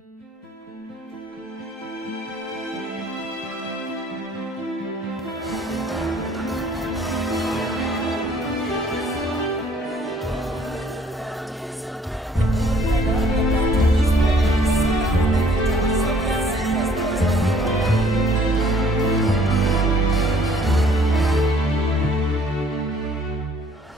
all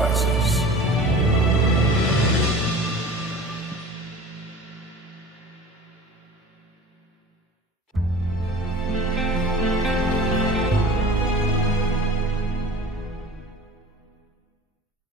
sacrifices.